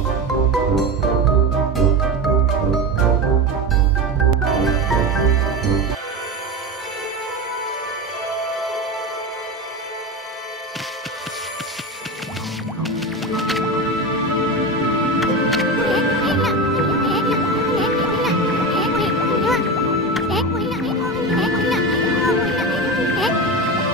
próximo.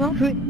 avant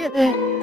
you.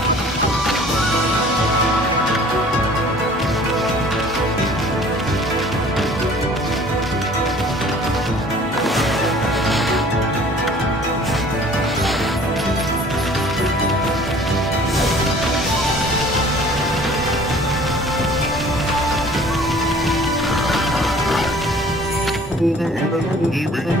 Evie.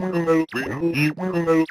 will know, will, you will know.